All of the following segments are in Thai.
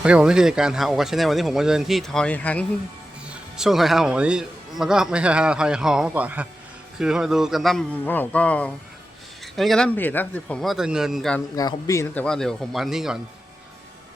โอเคผมนี่คือการหาโอกาสชแนวันนี้ผมมาเดินที่ทอยฮันช่วงทอยฮันของวันนี้ มันก็ไม่ใช่ฮาทอยฮอมากกว่า คือมาดูกันดั้มผมก็อันนี้กันดั้มเพจนะผมว่าจะเงินการงานฮอบบี้นะแต่ว่าเดี๋ยวผมวันนี้ก่อน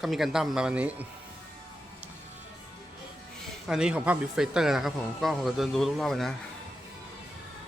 ก็มีกันดั้มมาวันนี้ อันนี้ของภาพบิฟเฟเตอร์นะครับผมก็ผมจะเดินดูรอบๆไปนะ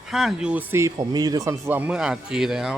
ถ้า UC ผมมียูนิคอนฟูอัมเมอร์อาร์จีแล้ว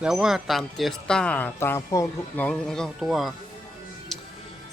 แล้วว่าตามเจสตาตามพวกน้องแล้วก็ตัว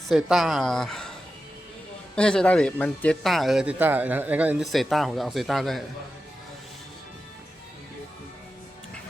เซตาไม่ใช่เซตาเลยมันเจสตาเออเจสตาแล้วก็อันนี้เซตาผมจะเอาเซตาด้วย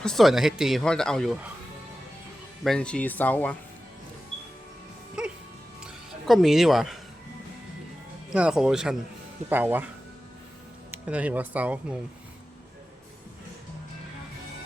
ก็สวยนะเฮจีเพราะว่าจะเอาอยู่เบนชีเซาวะก็มีนี่หว่าน่าจะโคเวอร์ชันหรือเปล่าวะไม่ได้เห็นว่าเซางง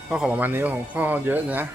ก็ของประมาณนี้ของข้อเยอะนะ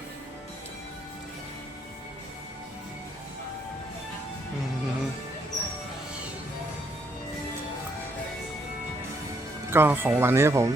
ก็ของประมาณนี้นะผม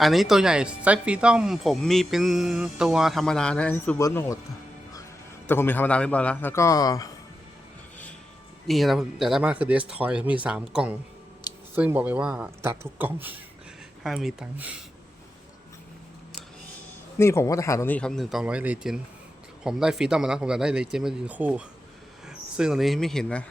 อันนี้ตัวใหญ่ไซฟีดอมผมมีเป็นตัวธรรมดานะ อันนี้คือเบิร์ดโหดแต่ผมมีธรรมดาไม่บอลแล้ว แล้วก็ นี่นะแต่ได้มากคือเดสทอยมีสามกล่อง ซึ่งบอกเลยว่าจัดทุกกล่อง ถ้ามีตังค์นี่ผมว่าจะหาตรงนี้ครับหนึ่งต่อร้อยเลเจนผมได้ฟรีดอมมาแล้วผมจะได้เลเจนมายืนคู่ ซึ่งตอนนี้ไม่เห็นนะ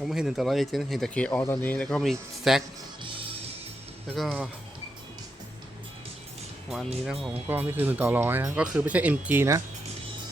ผมไม่เห็นหนึ่งต่อร้อยเลเจนเห็นแต่เคออตอนนี้ แล้วก็มีแซกแล้วก็ วันนี้นะผมก็นี่คือหนึ่งต่อร้อยนะก็คือไม่ใช่ MG นะ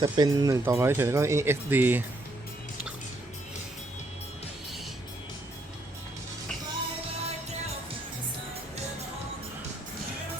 จะเป็นหนึ่งต่อร้อยเฉยแล้วก็ ASD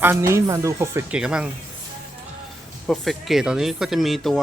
อันนี้มาดู perfect gate กันบ้าง perfect gate ตอนนี้ก็จะมีตัว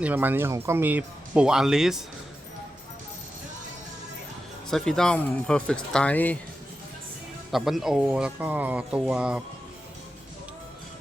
นี่ประมาณนี้ผมก็มีปู่อลิส ไซฟิดอม perfect style ดับเบิลโอแล้วก็ตัว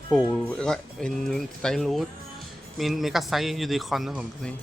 ปู่ก็เป็นไซรูทมีเมกาไซยูนิคอนนะผมตัวนี้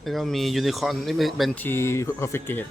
แล้วก็มียูนิคอนนี่เป็นเบนที perfect gate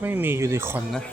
ไม่มียูนิคอนนะ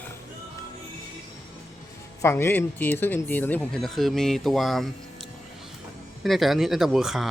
ฝั่งนี้ MG ซึ่ง MG ตอนนี้ผมเห็นก็คือมีตัว ไม่แน่ใจอันนี้น่าจะเวอร์คา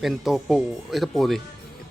เป็นตัวปูไอ้ตัวปูดิ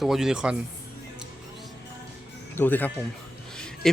ตัวยูนิคอนดูสิครับผม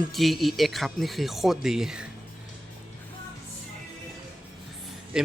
MG EX ครับ นี่คือโคตรดี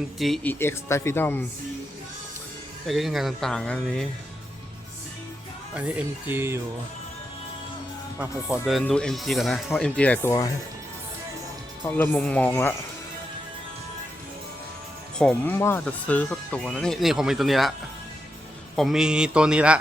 MG EX s t y p h i d o m แล้วก็งานต่างๆ อันนี้ อันนี้ MG อยู่ มาผมขอเดินดู MG ก่อนนะเพราะ MG หลายตัวเขาเริ่มมองมองๆแล้วผมว่าจะซื้อสักตัวนะนี่นี่ผมมีตัวนี้ละ ผมมีตัวนี้ละ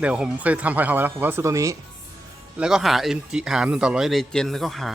เดี๋ยวผมเคยทำพอยทำมาแล้วผมว่าซื้อตัวนี้ แล้วก็หา MG หาหนึ่งต่อร้อยเลเจนแล้วก็หา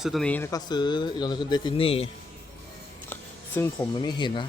ซื้อตัวนี้แล้วก็ซื้ออีกตัวนึงคือเดตินี่ซึ่งผมยังไม่เห็นนะ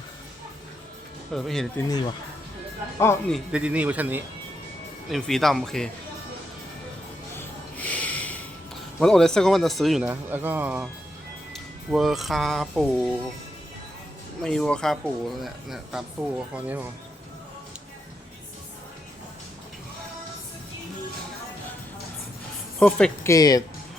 เออไม่เห็นเดตินี่ว่ะอ๋อนี่เดตินี่เวอร์ชันนี้เอ็มฟีดำโอเควันโอเลสก็มันจะซื้ออยู่นะ แล้วก็เวอร์คาปูไม่มีเวอร์คาปูเนี่ยเนี่ยตามตู้คนนี้ผม เพอร์เฟกเกต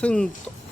ซึ่ง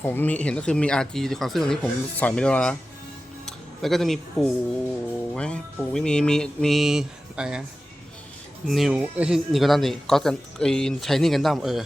ผมมีเห็นก็คือมี RG ดีคอนซึ่งตรงนี้ผมสอยไม่ได้แล้วนะแล้วก็จะมีปูไว้ปูไม่มีมีมีอะไรนะนิวไม่ใช่นิวกันดัมดิก็กันไอ้ชายนี่กันดั้มเออ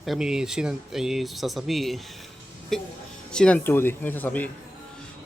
แล้วก็มีชินันไอซาซาบิชินันจูดิไม่ใช่ซาซาบิ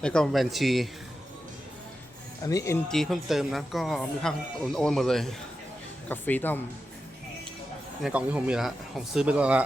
แล้วก็แวนชี อันนี้ NG เพิ่มเติมนะ ก็มีข้างโอนโอนหมดเลย กับฟรีดอม ในกล่องที่ผมมีแล้วผมซื้อไปตัวละ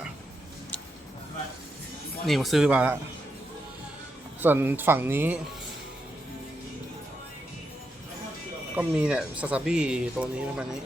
นี่ผมซื้อไปมาละส่วนฝั่งนี้ ก็มีเนี่ยซาซาบิตัวนี้ประมาณนี้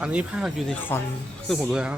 อันนี้ภาคยูนิคอนซึ่งผมดูแล้ว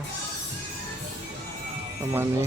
ประมาณนี้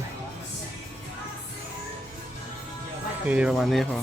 โอประมาณนี้พอ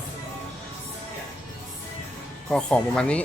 ก็ของประมาณนี้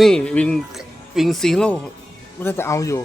นี่วิง วิงซีโร่ไม่ได้จะเอาอยู่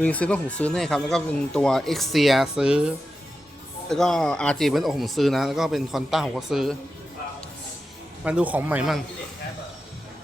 วิงซีโร่ผมซื้อแน่ครับ แล้วก็เป็นตัวเอ็กเซียซื้อ แล้วก็ RG เป็นโอผมซื้อนะ แล้วก็เป็นคอนต้าผมก็ซื้อ มาดูของใหม่มั่ง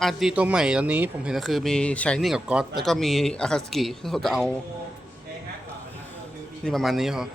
อาร์ดีตัวใหม่ตอนนี้ผมเห็นก็คือมีชายนิ่งกับก๊อตแล้วก็มีอาคาสกิซึ่ผมจะเอา นี่ประมาณนี้พอ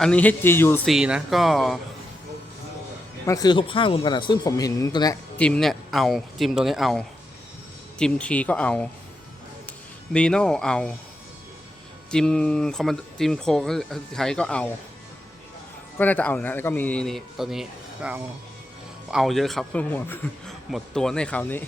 อันนี้ HGUC นะก็ มันคือทุกภาครวมกันอะซึ่งผมเห็นตัวเนี้ยจิมเนี่ยเอาจิมตัวเนี้ยเอาจิมทีก็เอาดีโน่เอาจิมคอมมานจิมโคไทยก็เอา ก็น่าจะเอาอยู่นะแล้วก็มีนี่ตัวนี้ก็เอาเอาเยอะครับเพื่อนห่วงหมดตัวในคราวนี้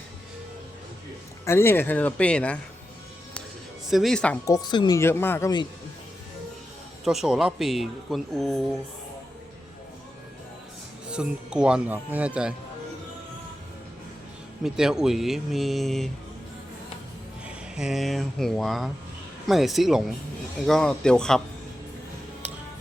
อันนี้เนี่ยไทเลเป้นะซีรีส์สามก๊กซึ่งมีเยอะมากก็มี โจโฉเล่าปีกุนอูซุนกวนเหรอ ไม่แน่ใจ มีเตียวอุ๋ย มีแฮหัว ไม่ซิหลง แล้วก็เตียวครับ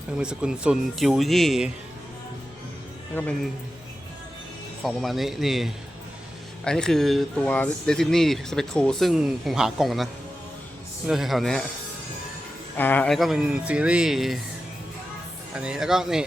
แล้วมีสกุลซุนจิวยี่ แล้วก็เป็นของประมาณนี้ นี่ อันนี้คือตัว Destiny Spectre ซึ่งผมหากล่องนะเรื่องแถวๆเนี้ย อ่าอันนี้ก็เป็นซีรีส์อันนี้แล้วก็นี่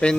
เป็น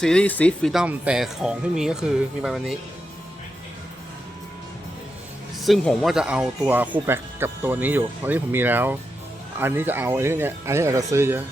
ซีรีส์ซีฟรีดอมแต่ของที่มีก็คือมีไปวันนี้ ซึ่งผมว่าจะเอาตัวคู่แบ็กกับตัวนี้อยู่ตอนนี้ผมมีแล้ว อันนี้จะเอาอันนี้เนี่ยอันนี้อาจจะซื้อเยอะ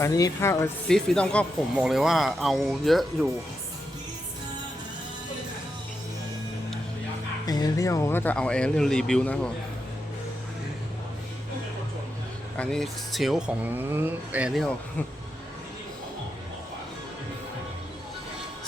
อันนี้ภาคซีฟรีดอมก็ผมบอกเลยว่าเอาเยอะอยู่ เอเรียลก็จะเอาเอเรียลรีบิวนะผมอันนี้เชลของเอเรียล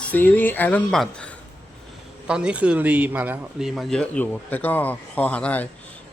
ซีรีส์ไอรอนบัตตอนนี้คือรีมาแล้ว รีมาเยอะอยู่ แต่ก็พอหาได้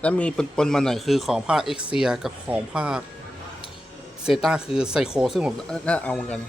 และมีปนๆมาหน่อยคือของภาคเอ็กเซียกับของภาคเซต้าคือไซโค ซึ่งผมน่าเอาเหมือนกัน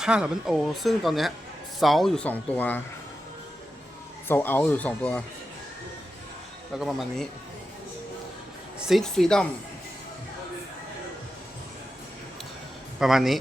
ภาคดับเบิลโอ ซึ่งตอนนี้เซาอยู่สองตัว ซเอาอยู่สองตัว แล้วก็ประมาณนี้ซีดฟรีดอมประมาณนี้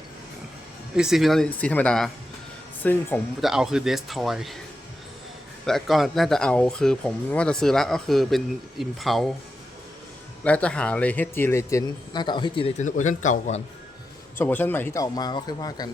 นี่ซีฟรีดอมซีธรรมดา ซึ่งผมจะเอาคือเดสทอยแล้วก็น่าจะเอาคือผมว่าจะซื้อแล้วก็คือเป็น Impulse และจะหาเลย HG Legend น่าจะเอา HG Legend เวอร์ชันเก่าก่อนส่วนเวอร์ชันใหม่ที่จะออกมาก็ค่อยว่ากัน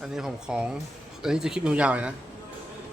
อันนี้ผมของ อันนี้จะคลิปยาวๆเลยนะ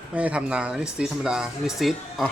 ไม่ได้ทำนาอันนี้ซีดธรรมดา มีซีดอ๋อ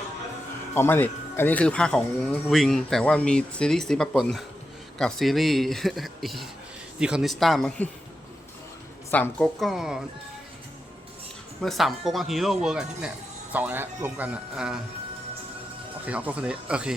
อ๋อไมาดิอันนี้คือภาของวิง แต่ว่ามีซีรีส์ซีดมาปนกับซีรีส์อีคอนิสต้ามั้งสามก๊กก็ เมื่อสามก๊กกับฮีโร่เวิร์กอะที่เนี่ยสองแอันเนี้ยรวมกันอะอ่าโอเคเอาตัวคนนี้โอเค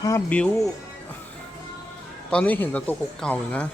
ภาพบิว ตอนนี้เห็นแต่ตัวเก่าๆอยู่นะ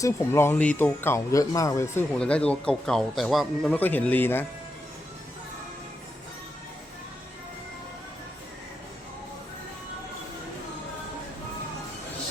ซึ่งผมลองรีตัวเก่าเยอะมากเลย ซึ่งผมจะได้ตัวเก่าๆ แต่ว่ามันไม่ค่อยเห็นรีนะ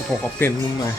ผมขอเปลี่ยนมุมหน่อย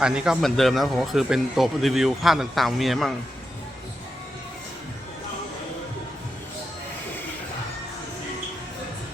อันนี้ก็เหมือนเดิมนะผมก็คือเป็นตัวรีวิวภาพต่างๆเมีอะไรมั่ง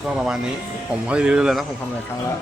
ก็ประมาณนี้ ผมก็รีวิวได้เลยนะ ผมทำหลายครั้งแล้ว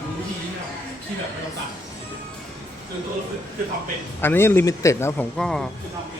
อันนี้ลิมิเต็ดนะ ผมก็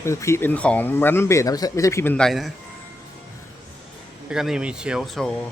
เป็นพีเป็นของรันเบดนะ ไม่ใช่ไม่ใช่พีเป็นไดนะแล้วก็นี่มีเชลโชว์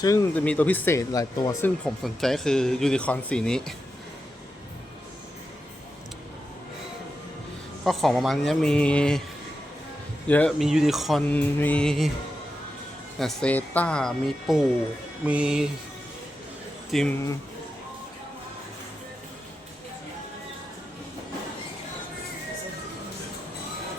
ซึ่งจะมีตัวพิเศษหลายตัว ซึ่งผมสนใจก็คือยูนิคอนสีนี้ ก็ของประมาณนี้มีเยอะมียูนิคอนมี เซต้า มีปู่ มีจิม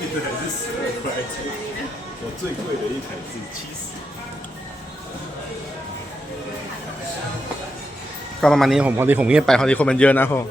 一台是十二块，我最贵的一台是七十。 ก็ประมาณนี้ผมพอดีผมเงียบไปพอดีคนมันเยอะนะผม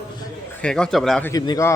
โอเคก็จบแล้วคลิปนี้ก็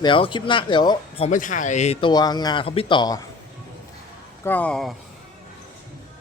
เดี๋ยวคลิปหน้าเดี๋ยวผมไปถ่ายตัวงานของพี่ต่อ ก็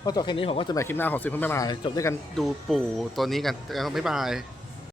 ก็จบแค่นี้ผมก็จะไปคลิปหน้าของซิมเพิ่มบ๊ายบายจบด้วยกันดูปู่ตัวนี้กันแล้วบ๊ายบาย